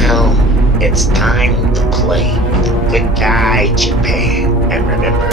now, it's time to play with Good Guy Japan. And remember,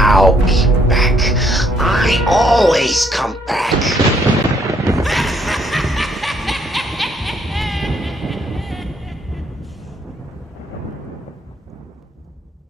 I'll be back. I always come back.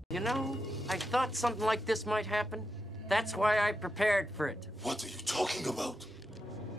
You know, I thought something like this might happen. That's why I prepared for it. What are you talking about?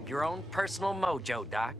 Your own personal mojo, Doc.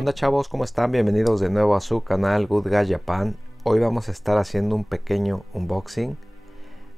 Onda chavos? ¿Cómo están? Bienvenidos de nuevo a su canal Good Guy Japan. Hoy vamos a estar haciendo un pequeño unboxing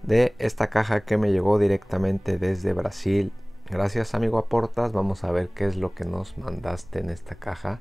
de esta caja que me llegó directamente desde Brasil. Gracias amigo Aportas, vamos a ver qué es lo que nos mandaste en esta caja.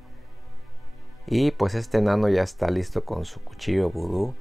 Y pues este nano ya está listo con su cuchillo vudú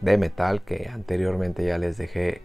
de metal que anteriormente ya les dejé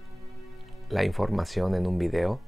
la información en un video.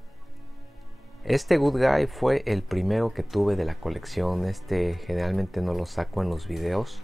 Este Good Guy fue el primero que tuve de la colección. Este generalmente no lo saco en los videos.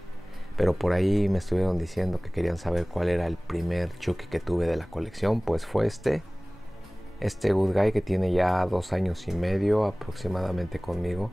Pero por ahí me estuvieron diciendo que querían saber cuál era el primer Chucky que tuve de la colección. Pues fue este. Este Good Guy que tiene ya dos años y medio aproximadamente conmigo.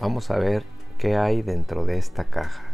Vamos a ver qué hay dentro de esta caja.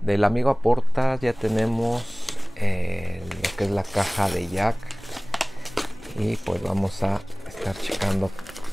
Del amigo Aporta ya tenemos eh, lo que es la caja de Jack y pues vamos a estar checando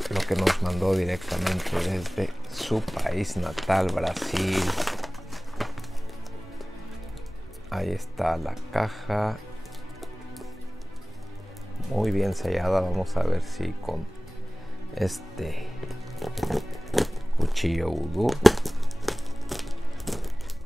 lo que nos mandó directamente desde su país natal Brasil. Ahí está la caja. Muy bien sellada. Vamos a ver si con este cuchillo vudú.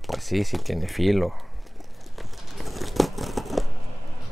Pues sí, sí tiene filo.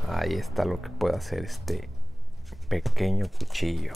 Ahí está lo que puede hacer este pequeño cuchillo.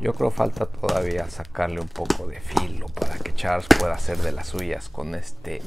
Yo creo falta todavía sacarle un poco de filo para que Charles pueda hacer de las suyas con este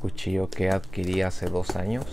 cuchillo que adquirí hace dos años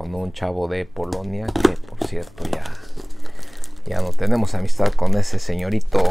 con un chavo de Polonia que por cierto ya ya no tenemos amistad con ese señorito.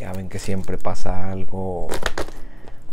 Ya ven que siempre pasa algo.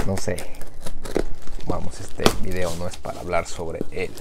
No sé. Vamos este video no es para hablar sobre él.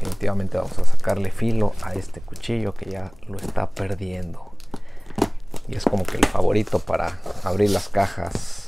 Definitivamente vamos a sacarle filo a este cuchillo que ya lo está perdiendo. Y es como que el favorito para abrir las cajas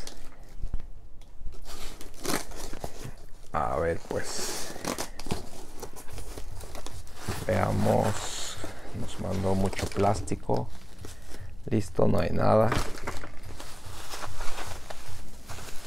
a ver pues. Veamos. Nos mandó mucho plástico. Listo no hay nada.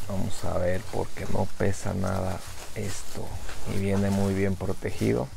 Vamos a ver porque no pesa nada esto. Y viene muy bien protegido.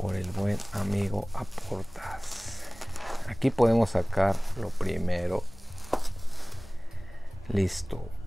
Por el buen amigo aportas. Aquí podemos sacar lo primero. Listo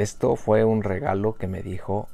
esto fue un regalo que me dijo.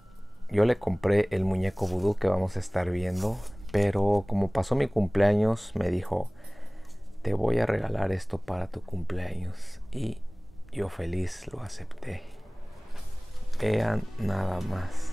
Yo le compré el muñeco vudú que vamos a estar viendo. Pero como pasó mi cumpleaños, me dijo, te voy a regalar esto para tu cumpleaños. Y yo feliz lo acepté. Vean nada más.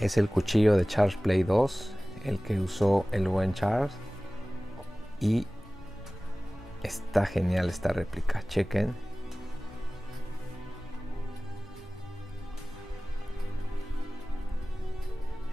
Es el cuchillo de Charles Play 2, el que usó el buen Charles. Y está genial esta réplica. Chequen.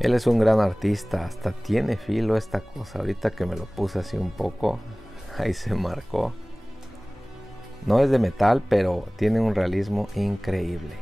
Él es un gran artista, hasta tiene filo esta cosa. Ahorita que me lo puse así un poco, ahí se marcó. No es de metal, pero tiene un realismo increíble.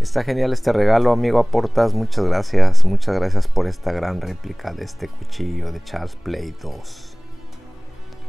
Está genial este regalo, amigo Aportas. Muchas gracias, muchas gracias por esta gran réplica de este cuchillo de Charles Play 2.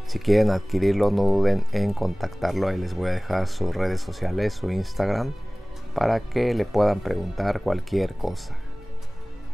Si quieren adquirirlo, no duden en contactarlo. Ahí les voy a dejar sus redes sociales, su Instagram, para que le puedan preguntar cualquier cosa.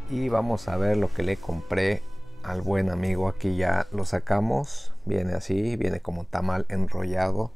Y vamos a ver lo que le compré al buen amigo. Aquí ya lo sacamos. Viene así viene como tamal enrollado.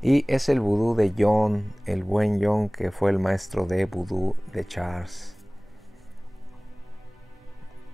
Y es el vudú de John el buen John que fue el maestro de vudú de Charles.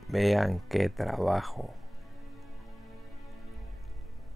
Vean qué trabajo.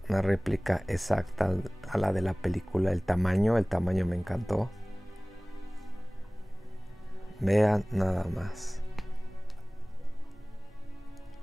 Una réplica exacta a la de la película. El tamaño el tamaño me encantó. Vean nada más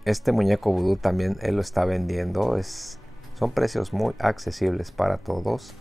este muñeco vudú también él lo está vendiendo. Es, son precios muy accesibles para todos.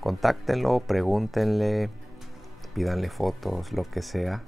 Contáctenlo, pregúntenle, pídanle fotos, lo que sea.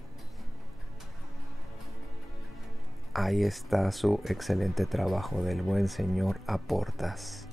Ahí está su excelente trabajo del buen señor Aportas.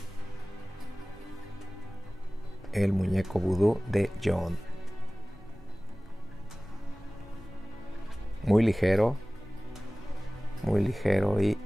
El muñeco vudú de John. Muy ligero, muy ligero y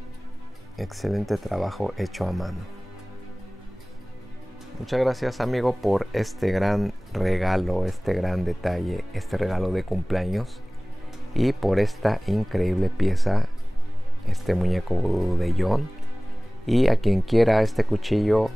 excelente trabajo hecho a mano. Muchas gracias amigo por este gran regalo, este gran detalle, este regalo de cumpleaños y por esta increíble pieza, este muñeco de John. Y a quien quiera este cuchillo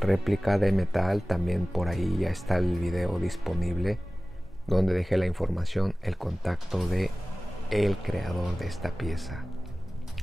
réplica de metal, también por ahí ya está el video disponible donde dejé la información, el contacto de el creador de esta pieza.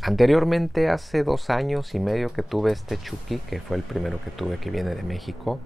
Anteriormente, hace dos años y medio que tuve este Chucky, que fue el primero que tuve que viene de México,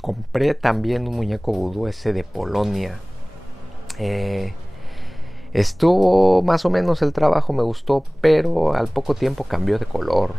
compré también un muñeco vudú ese de Polonia. Eh, estuvo más o menos el trabajo, me gustó, pero al poco tiempo cambió de color.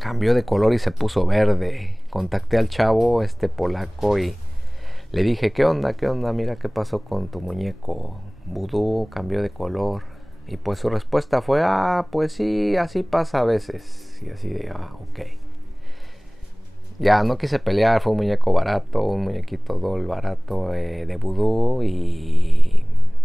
Cambió de color y se puso verde. Contacté al chavo, este polaco, y le dije, ¿qué onda? ¿Qué onda? Mira qué pasó con tu muñeco. Vudú cambió de color y pues su respuesta fue, ah, pues sí, así pasa a veces. Y así de, ah, ok. Ya no quise pelear, fue un muñeco barato, un muñequito doll barato eh, de vudú y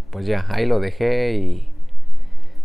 pues ya, ahí lo dejé y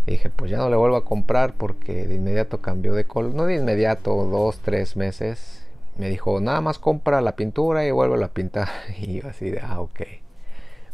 dije, pues ya no le vuelvo a comprar porque de inmediato cambió de color, no de inmediato, dos, tres meses. Me dijo, nada más compra la pintura y vuelve a pintar. Y yo así de, ah, ok.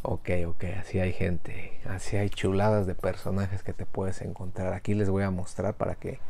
Ok, ok, así hay gente, así hay chuladas de personajes que te puedes encontrar. Aquí les voy a mostrar para que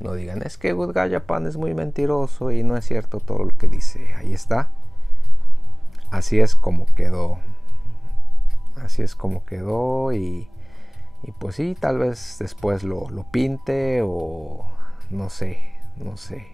no digan, es que Good Guy Japan es muy mentiroso y no es cierto todo lo que dice. Ahí está. Así es como quedó. Así es como quedó y, y pues sí, tal vez después lo, lo pinte o no sé, no sé.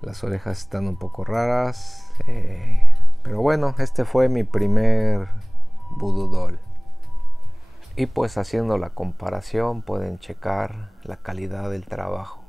Las orejas están un poco raras. Eh, pero bueno, este fue mi primer Voodoo Doll. Y pues haciendo la comparación pueden checar la calidad del trabajo.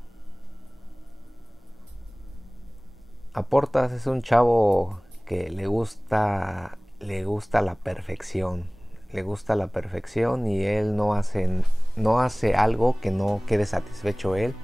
Aportas es un chavo que le gusta le gusta la perfección. Le gusta la perfección y él no hace no hace algo que no quede satisfecho él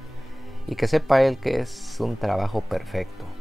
y que sepa él que es un trabajo perfecto.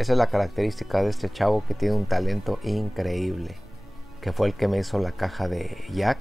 Esa es la característica de este chavo que tiene un talento increíble. Que fue el que me hizo la caja de Jack.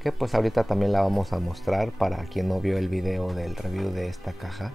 Que pues ahorita también la vamos a mostrar para quien no vio el video del review de esta caja.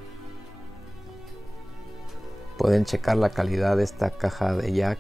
Pueden checar la calidad de esta caja de Jack.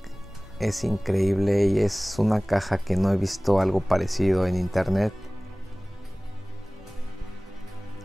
Es increíble y es una caja que no he visto algo parecido en internet.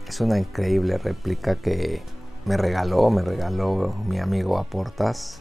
Es una increíble réplica que me regaló, me regaló mi amigo Aportas.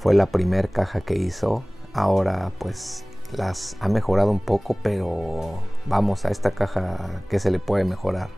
Fue la primer caja que hizo. Ahora pues las ha mejorado un poco, pero vamos a esta caja que se le puede mejorar.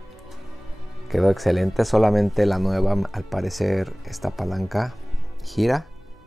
Quedó excelente, solamente la nueva al parecer esta palanca gira.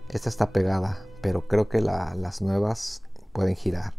Esta está pegada, pero creo que las nuevas pueden girar.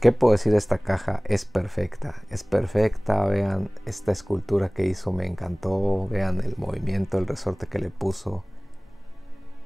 ¿Qué puedo decir de esta caja? Es perfecta, es perfecta. Vean esta escultura que hizo, me encantó. Vean el movimiento, el resorte que le puso.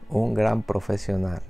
Un gran profesional.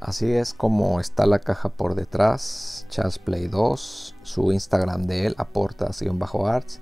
Así es como está la caja por detrás. Play 2, su Instagram de él, aportas-arts.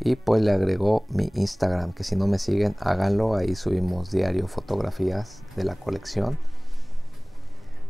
Y pues le agregó mi Instagram, que si no me siguen, háganlo. Ahí subimos diario fotografías de la colección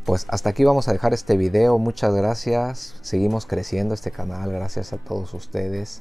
pues hasta aquí vamos a dejar este video. Muchas gracias. Seguimos creciendo este canal. Gracias a todos ustedes.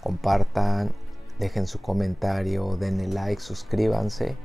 Compartan, dejen su comentario, denle like, suscríbanse,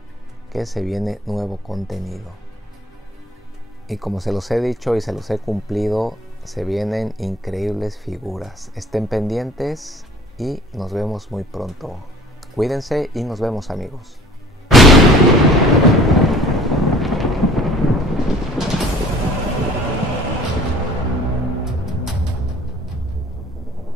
que se viene nuevo contenido. Y como se los he dicho y se los he cumplido, se vienen increíbles figuras. Estén pendientes y nos vemos muy pronto. Cuídense y nos vemos amigos.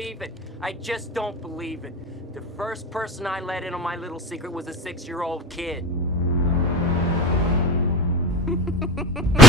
Believe it. I just don't believe it. The first person I let in on my little secret was a six year old kid.